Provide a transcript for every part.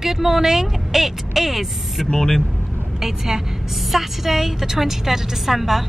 Good morning. It is. Good morning. It's here. Saturday, the 23rd of December,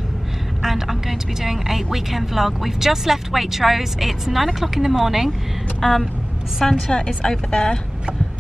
and I'm going to be doing a weekend vlog. We've just left Waitrose. It's nine o'clock in the morning. Um, Santa is over there.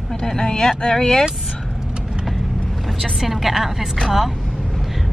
I don't know yet. There he is. We've just seen him get out of his car.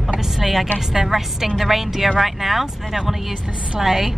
Obviously, I guess they're resting the reindeer right now, so they don't want to use the sleigh.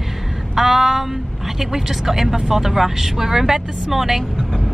Um, I think we've just got in before the rush. We were in bed this morning,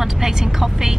contemplating coffee,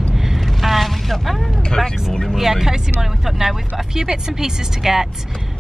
and we thought, the Cozy bags. morning, yeah, we? cozy morning. We thought, no, we've got a few bits and pieces to get,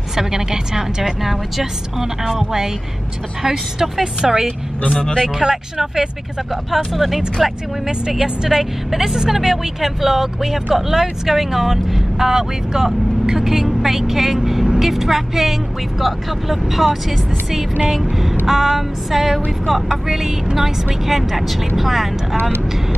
so we're going to get out and do it now. We're just on our way to the post office. Sorry, No, no, the right. collection office because I've got a parcel that needs collecting. We missed it yesterday, but this is going to be a weekend vlog. We have got loads going on. Uh, we've got cooking, baking, gift wrapping. We've got a couple of parties this evening. Um, so we've got a really nice weekend actually planned. Um,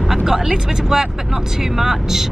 I've got a little bit of work, but not too much.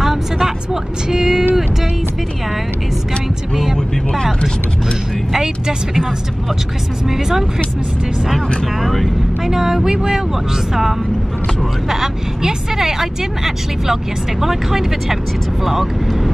Um, so that's what today's video is going to be we be about. Christmas movie? Ade desperately wants to watch Christmas movies. I'm Christmas is out don't now. worry. I know, we will watch Right. some. That's alright. But um, yesterday, I didn't actually vlog yesterday. Well, I kind of attempted to vlog,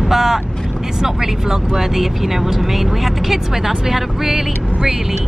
but it's not really vlog worthy, if you know what I mean. We had the kids with us. We had a really, really,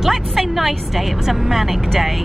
I'd like to say nice day. It was a manic day.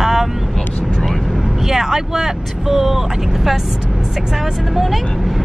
Um, Lots of driving. yeah, I worked for, I think, the first six hours in the morning.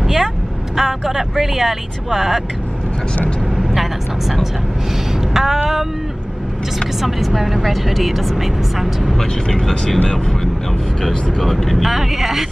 Yeah. Uh, got up really early to work. That's Santa. No, that's not Santa. Um, just because somebody's wearing a red hoodie, it doesn't make them Santa. Makes you think of that scene Elf when Elf goes to the guy Oh yeah.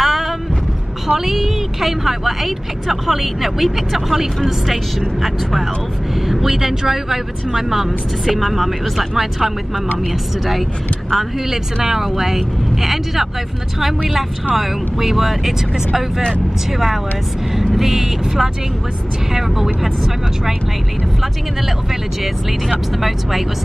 um, Holly came home. Well, Ade picked up Holly. No, we picked up Holly from the station at 12. We then drove over to my mum's to see my mum. It was like my time with my mum yesterday, um, who lives an hour away. It ended up though, from the time we left home, we were. It took us over two hours. The flooding was terrible. We've had so much rain lately. The flooding in the little villages leading up to the motorway was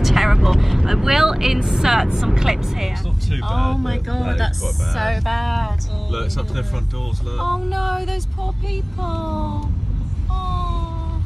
terrible. I will insert some clips here. It's not too bad. Oh my god, that is bad. so bad. Oh, look, it's up to their front doors, look. Oh no, those poor people. Oh.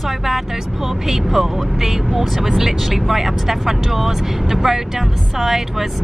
So bad, those poor people. The water was literally right up to their front doors. The road down the side was,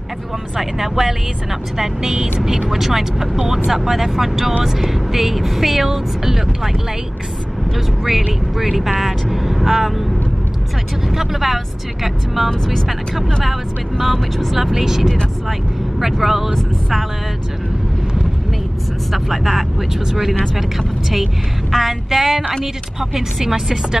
everyone was like in their wellies and up to their knees, and people were trying to put boards up by their front doors. The fields looked like lakes. It was really, really bad. Um, so it took a couple of hours to get to mum's. We spent a couple of hours with mum, which was lovely. She did us like bread rolls and salad and meats and stuff like that, which was really nice. We had a cup of tea. And then I needed to pop in to see my sister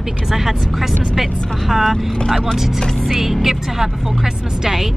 because I had some Christmas bits for her that I wanted to see, give to her before Christmas Day.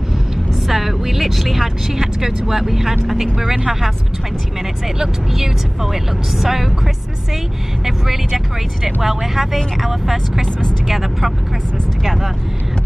So we literally had, she had to go to work. We had, I think we were in her house for 20 minutes. It looked beautiful. It looked so Christmassy. They've really decorated it well. We're having our first Christmas together, proper Christmas together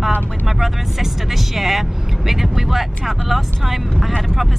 um, with my brother and sister this year. We, we worked out the last time I had a proper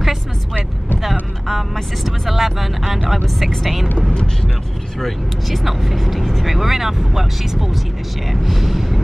Christmas with them, um, my sister was 11 and I was 16. She's now 53. She's not 53. We're in our well, she's 40 this year.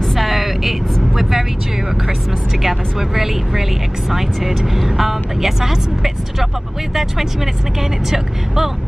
So it's we're very due at Christmas together. So we're really really excited. Um, but yes, I had some bits to drop off, but we were there 20 minutes, and again it took well.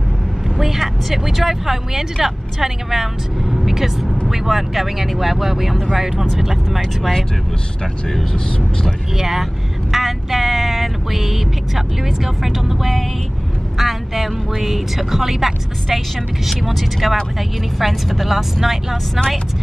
We had to. We drove home. We ended up turning around because we weren't going anywhere, were we, on the road once we'd left the motorway? It was static, it was a station. Yeah. And then we picked up Louis' girlfriend on the way. And then we took Holly back to the station because she wanted to go out with her uni friends for the last night last night.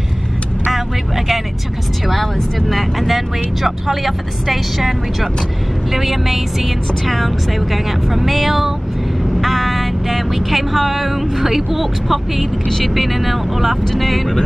And we again it took us two hours, didn't it? And then we dropped Holly off at the station. We dropped Louis and Maisie into town because they were going out for a meal. And then we came home. We walked Poppy because she'd been in all, all afternoon.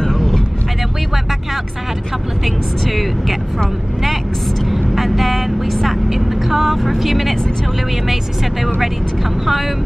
And then we went back out because I had a couple of things to get from next. And then we sat in the car for a few minutes until Louis and Maisie said they were ready to come home.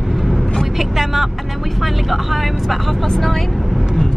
And we picked them up and then we finally got home. It was about half past nine,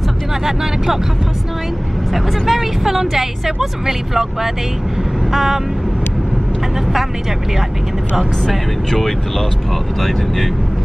something like that, nine o'clock, half past nine. So it was a very full on day. So it wasn't really vlog worthy. Um, and the family don't really like being in the vlogs. So But you enjoyed the last part of the day, didn't you?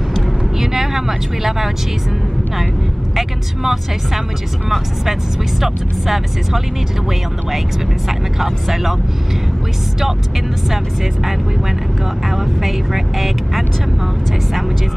You know how much we love our cheese and no egg and tomato sandwiches from Marks and Spencer's. We stopped at the services. Holly needed a wee on the way because we've been sat in the car for so long. We stopped in the services and we went and got our favourite egg and tomato sandwiches.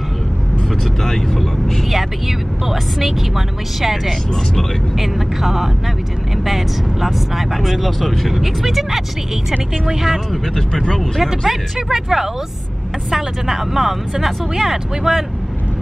For today, for lunch. Yeah, but you bought a sneaky one and we shared Yes, it last night. in the car. No, we didn't. In bed last night, We we had last night? We have. Because we didn't actually eat anything. We had Oh, we had those bread rolls. we had the bread, two bread rolls, and salad and that at mum's, and that's all we had. We weren't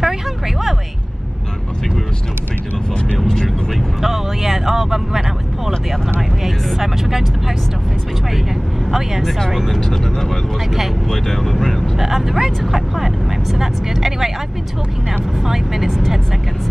very hungry, were we? No, I think we were still feeding off our meals during the week. weren't we? Oh yeah. Oh, when we went out with Paula the other night, we ate Yeah. so much. We're going to the post office. Which way are you going? Oh yeah, Next sorry. one, then turn in that way. Otherwise, Okay. we're all the way down and round. But um, the roads are quite quiet at the moment, so that's good. Anyway, I've been talking now for five minutes and ten seconds,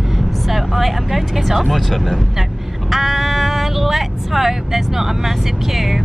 so I am going to get off. My turn now. No. And let's hope there's not a massive queue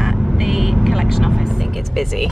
at the collection office. I think it's busy.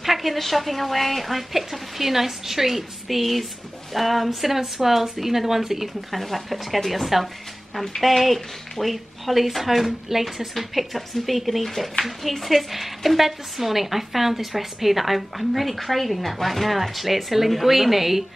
Packing the shopping away, I picked up a few nice treats. These um, cinnamon swirls, that you know, the ones that you can kind of like put together yourself and bake. We Holly's home later, so we picked up some vegan bits and pieces. In bed this morning, I found this recipe that I, I'm really craving that right now. Actually, it's a linguine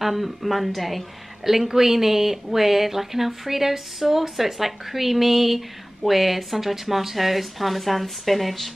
um, Monday. Linguine with like an Alfredo sauce, so it's like creamy with sun-dried tomatoes, parmesan, spinach.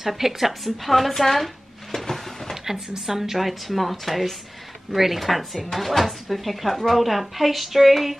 So I picked up some parmesan and some sun-dried tomatoes. I'm really fancying that. What else did we pick up? Rolled out pastry.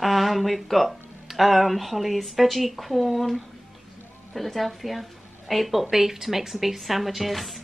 Um, we've got um, Holly's veggie corn, Philadelphia. Ade bought beef to make some beef sandwiches.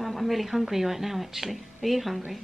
Um, I'm really hungry right now, actually. Are you hungry?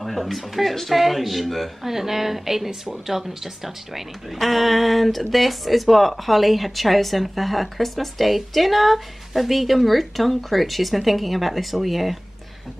I am. Some fruit and veg. I don't know. Aiden needs to walk the dog and it's just started raining. And this is what Holly had chosen for her Christmas Day dinner. A vegan root on croûte. She's been thinking about this all year.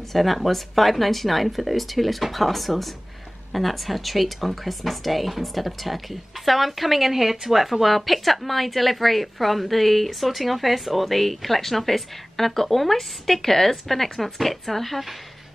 So that was $5.99 for those two little parcels. And that's her treat on Christmas Day instead of turkey. So I'm coming in here to work for a while. Picked up my delivery from the sorting office or the collection office. And I've got all my stickers for next month's kit. So I'll have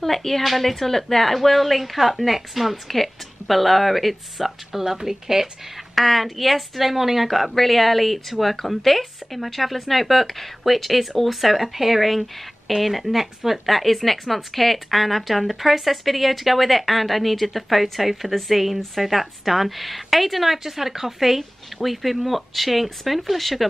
let you have a little look there. I will link up next month's kit below. It's such a lovely kit. And yesterday morning I got up really early to work on this in my traveler's notebook, which is also appearing in next month that is next month's kit and I've done the process video to go with it and I needed the photo for the zines so that's done. Aiden and I have just had a coffee we've been watching Spoonful of Sugar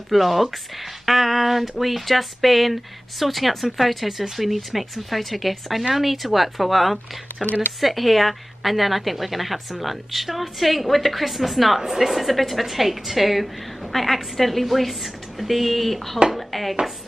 vlogs and we've just been sorting out some photos as we need to make some photo gifts. I now need to work for a while so I'm going to sit here and then I think we're going to have some lunch. Starting with the Christmas nuts, this is a bit of a take two. I accidentally whisked the whole eggs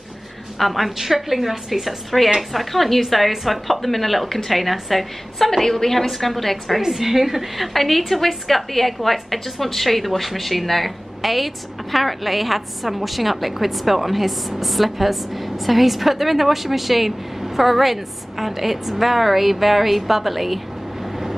um, I'm tripling the recipe, so it's three eggs, so I can't use those, so I've popped them in a little container. So somebody will be having scrambled eggs very soon. I need to whisk up the egg whites. I just want to show you the washing machine though. Ade apparently had some washing up liquid spilt on his slippers, so he's put them in the washing machine for a rinse, and it's very, very bubbly.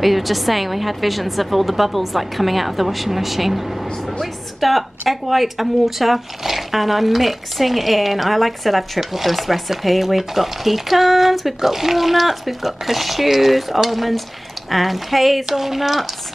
We were just saying we had visions of all the bubbles like coming out of the washing machine. Whisked up egg white and water and I'm mixing in, I like I said I've tripled this recipe. We've got pecans, we've got walnuts, we've got cashews, almonds and hazelnuts.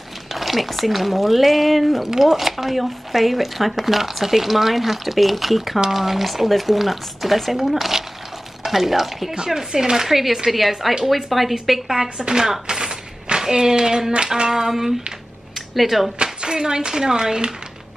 Mixing them all in. What are your favourite type of nuts? I think mine have to be pecans. Oh, all those walnuts. Did I say walnuts? I love pecans. In case you haven't seen in my previous videos, I always buy these big bags of nuts in um, Lidl. Two ninety nine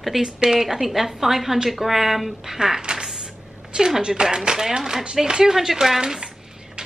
for these big, I think they're 500 gram packs. 200 grams they are actually, 200 grams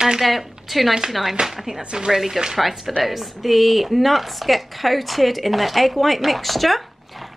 and they're 2.99. I think that's a really good price for those. The nuts get coated in the egg white mixture.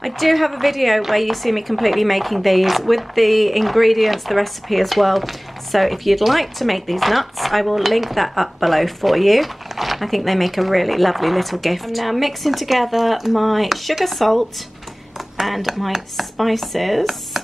I do have a video where you see me completely making these with the ingredients, the recipe as well. So if you'd like to make these nuts, I will link that up below for you. I think they make a really lovely little gift. I'm now mixing together my sugar, salt, and my spices.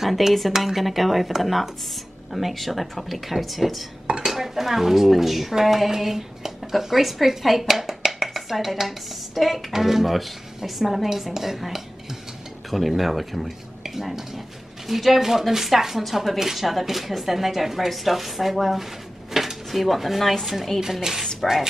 And these are then going to go over the nuts and make sure they're properly coated. Spread them out onto the tray. I've got greaseproof paper so they don't stick They look nice. they smell amazing, don't they? Can't even now though, can we? No, not yet. You don't want them stacked on top of each other because then they don't roast off so well. So you want them nice and evenly spread.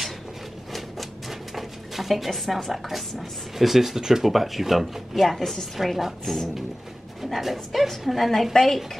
I think this smells like Christmas. Is this the triple batch you've done? Yeah, this is three lots. I think that looks good. And then they bake.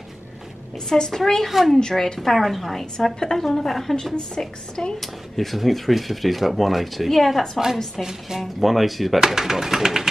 It says 300 Fahrenheit, so I put that on about 160. Yes, I think 350 is about 180. Yeah, that's what I was thinking. 180 is about getting like four.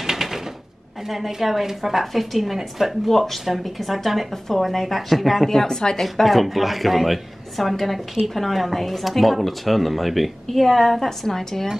And then they go in for about 15 minutes, but watch them because I've done it before and they've actually round the outside they've burnt. They've gone black, haven't haven't So I'm going to keep an eye on these. I think Might I've- want to turn them maybe. Yeah, that's an idea.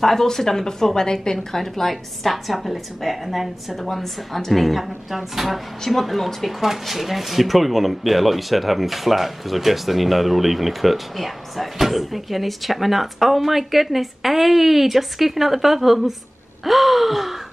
But I've also done them before where they've been kind of like stacked up a little bit, and then so the ones underneath hmm. haven't done so well. You want them all to be crunchy, don't you? You probably want them, yeah, like you said, have them flat because I guess then you know they're all evenly cut. Yeah, so thank you. I need to check my nuts. Oh my goodness, Ade, you're scooping out the bubbles.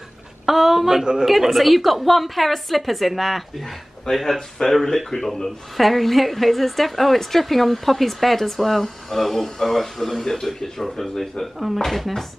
oh my goodness. So you've got one pair of slippers in there. Yeah, they had fairy liquid on them. Very liquid. There's def- oh, it's dripping on Poppy's bed as well. Uh, well, oh, actually, let me get a bit of kitchen rock underneath it. Oh my goodness.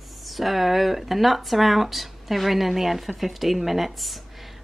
So the nuts are out. They were in in the end for 15 minutes.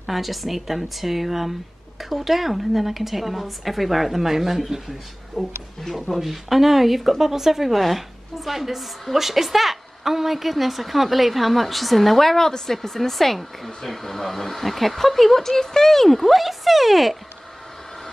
And I just need them to um, cool down and then I can take them off everywhere at the moment. please. Oh, I've got apologies. I know, you've got bubbles everywhere. It's like this. Wash- is that? Oh my goodness, I can't believe how much is in there. Where are the slippers? In the sink? Thinking a moment. Okay, Poppy, what do you think? What is it?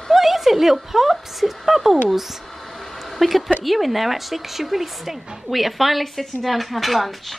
What is it, little Pops? It's bubbles. We could put you in there actually because you really stink. We are finally sitting down to have lunch.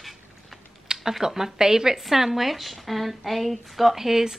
I've got my favourite sandwich and Ade's got his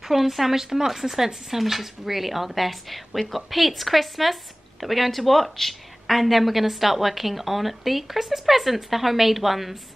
prawn sandwich. The Marks and Spencer sandwiches really are the best. We've got Pete's Christmas that we're going to watch and then we're going to start working on the Christmas presents, the homemade ones.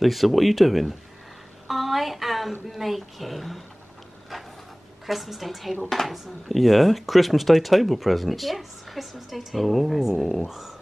Lisa, what are you doing? I am making Christmas Day table present. Yeah, Christmas Day table presents. Yes, Christmas Day table presents. Oh.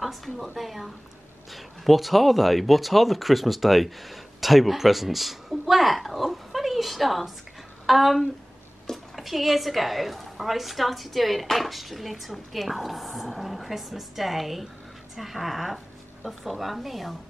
Ask me what they are. What are they? What are the Christmas Day table presents? Well, funny you should ask. Um, a few years ago, I started doing extra little gifts on Christmas Day to have before our meal.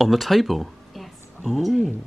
On the table? Yes. Ooh.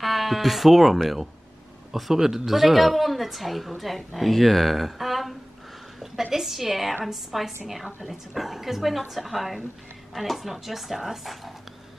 Uh, Before our meal? I thought we had a well, they go on the table, don't they? Yeah. Um, but this year I'm spicing it up a little bit because we're not at home and it's not just us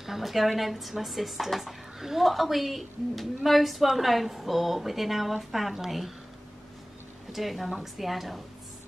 and we're going over to my sister's. What are we most well known for within our family doing amongst the adults?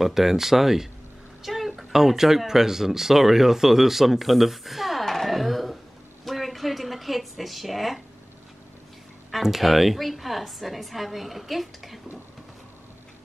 I don't say. Joke. Oh, joke present. Sorry, I thought there was some kind of. So we're including the kids this year. And Okay. every person is having a gift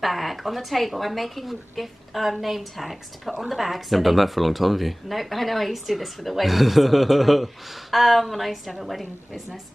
bag on the table. I'm making gift um, name tags to put on the bag. So haven't done they- that for a long time, have you? Nope, I know I used to do this for the weddings. all the time. um, when I used to have a wedding business.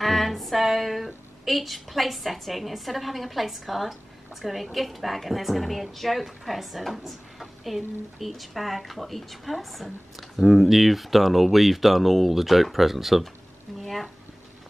And so each place setting, instead of having a place card, it's going to be a gift bag and there's going to be a joke present in each bag for each person. And you've done, or we've done, all the joke presents. Of, Yeah,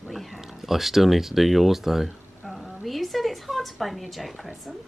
we have. I still need to do yours though. Oh, well, you said it's hard to buy me a joke present.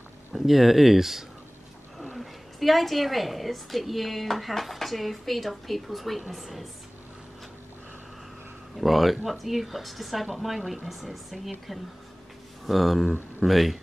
Yeah, it is. The idea is that you have to feed off people's weaknesses. Right. What you've got to decide what my weakness is, so you can. Um, me.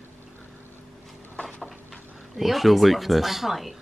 The What's your weakness? My height,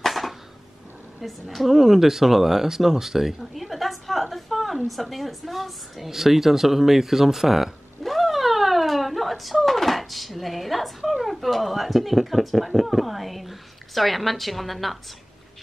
isn't it? I'm not going to do something like that. That's nasty. Oh, Yeah, but that's part of the fun. Something that's nasty. So you've done something for me because I'm fat? No, not at all. Actually, that's horrible. That didn't even come to my mind. Sorry, I'm munching on the nuts.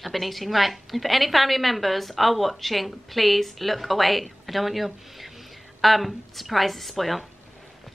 I've been eating. Right. If any family members are watching, please look away. I don't want your um, surprises spoil.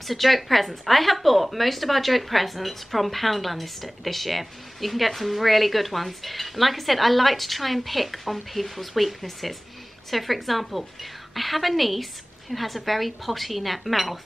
So joke presents. I have bought most of our joke presents from Poundland this this year. You can get some really good ones. And like I said, I like to try and pick on people's weaknesses. So for example, I have a niece who has a very potty mouth.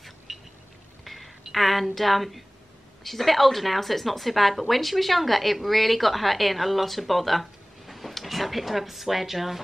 And um, she's a bit older now, so it's not so bad. But when she was younger, it really got her in a lot of bother. So I picked her up a swear jar.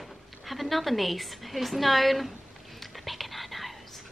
I have another niece who's known for picking her nose.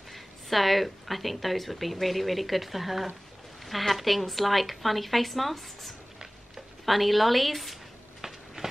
So I think those would be really, really good for her. I have things like funny face masks, funny lollies,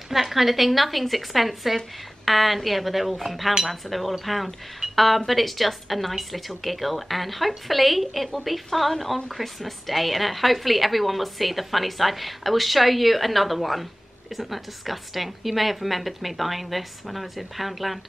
that kind of thing. Nothing's expensive. And yeah, well, they're all from Poundland, so they're all a pound. Um, but it's just a nice little giggle. And hopefully it will be fun on Christmas Day. And uh, hopefully everyone will see the funny side. I will show you another one. Isn't that disgusting? You may have remembered me buying this when I was in Poundland.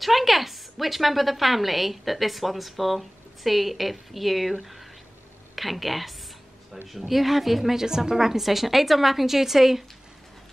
Try and guess which member of the family that this one's for. See if you can guess. You have, you've made yourself a wrapping station. Ade's on wrapping duty.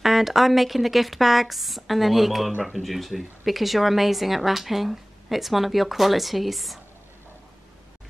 And I'm making the gift bags. And then he, on wrapping duty. because you're amazing at wrapping. It's one of your qualities.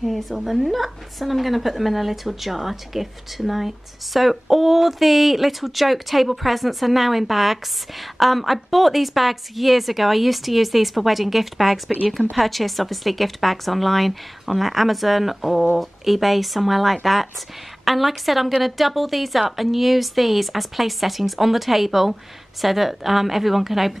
Here's all the nuts and I'm going to put them in a little jar to gift tonight. So all the little joke table presents are now in bags. Um, I bought these bags years ago. I used to use these for wedding gift bags, but you can purchase obviously gift bags online on like Amazon or eBay, somewhere like that. And like I said, I'm going to double these up and use these as place settings on the table so that um, everyone can open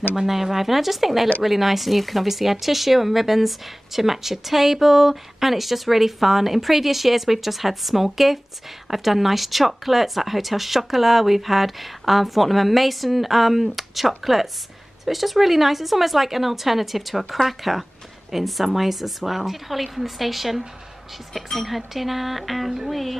them when they arrive. And I just think they look really nice and you can obviously add tissue and ribbons to match your table and it's just really fun. In previous years, we've just had small gifts. I've done nice chocolates like Hotel Chocolat. We've had um, Fortnum and Mason um, chocolates. So it's just really nice. It's almost like an alternative to a cracker in some ways as well. Did Holly from the station. She's fixing her dinner and we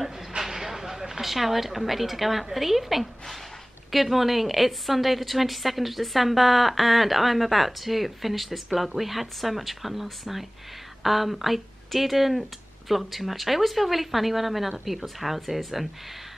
are showered and ready to go out for the evening. Good morning, it's Sunday the 22nd of December and I'm about to finish this vlog. We had so much fun last night. Um, I didn't vlog too much. I always feel really funny when I'm in other people's houses and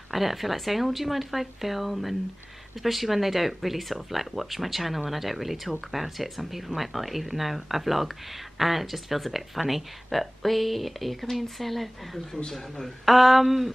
I don't feel like saying, oh, do you mind if I film? And especially when they don't really sort of like watch my channel and I don't really talk about it. Some people might not even know I vlog and it just feels a bit funny. But we, are you coming in to say hello? I'm going to come say hello. Um,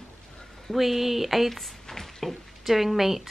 we ate doing meat.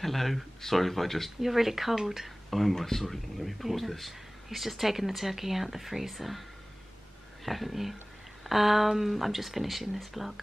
Hello. Sorry if I just. You're really cold. Oh, am I? Sorry. Let me pause Yeah. this. He's just taken the turkey out of the freezer, haven't you? Um, I'm just finishing this vlog.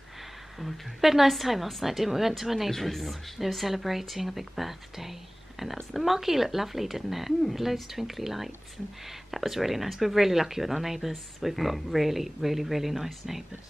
Okay. We had a nice time last night, didn't we? We went to our neighbours. really nice. They were celebrating a big birthday. And that was the marquee looked lovely, didn't it? Hmm. Loads of twinkly lights and that was really nice. We're really lucky with our neighbours. We've got Hmm. really, really, really nice neighbours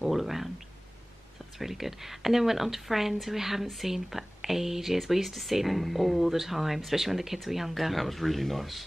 all around. So that's really good. And then went on to friends who we haven't seen for ages. We used to see them Hmm. all the time, especially when the kids were younger That was really nice.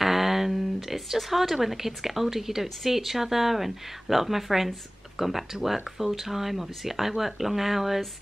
and it's just harder when the kids get older you don't see each other and a lot of my friends gone back to work full time obviously i work long hours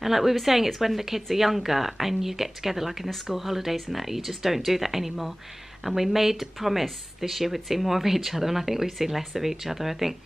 and like we were saying it's when the kids are younger and you get together like in the school holidays and that you just don't do that anymore and we made a promise this year we'd see more of each other and i think we've seen less of each other i think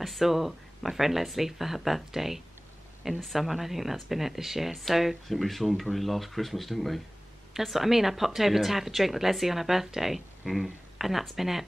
i saw my friend leslie for her birthday in the summer and i think that's been it this year so I think we saw them probably last Christmas, didn't we? that's what i mean i popped over Yeah. to have a drink with leslie on her birthday Mm. and that's been it.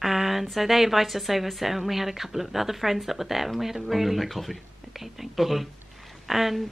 And so they invited us over, so and we had a couple of other friends that were there, and we had a I'm really make coffee. okay, thank Bye-bye. you. And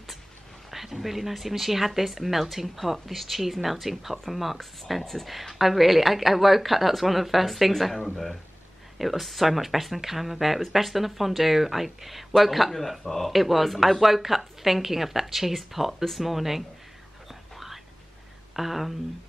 I had a really nice evening. She had this melting pot, this cheese melting pot from Marks and Spencers. I really, I, I woke up. That was one of the first things. I, it was so much better than camembert. It was better than a fondue. I woke up. that far. It was. I woke up thinking of that cheese pot this morning. I want one. Um,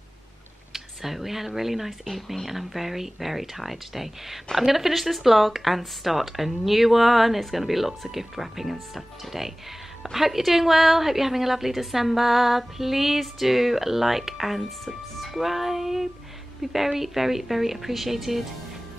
so we had a really nice evening and I'm very, very tired today. But I'm going to finish this vlog and start a new one. It's going to be lots of gift wrapping and stuff today. But I hope you're doing well. Hope you're having a lovely December. Please do like and subscribe. Be very, very, very appreciated.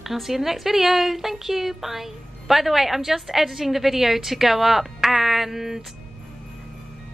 And I'll see you in the next video. Thank you. Bye. By the way, I'm just editing the video to go up and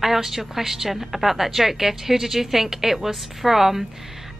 I asked you a question about that joke gift. Who did you think it was from?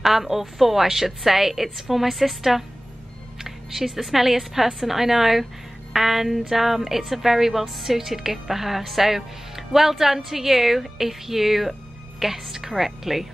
Um, or for, I should say. It's for my sister. She's the smelliest person I know. And um, it's a very well suited gift for her. So well done to you if you guessed correctly.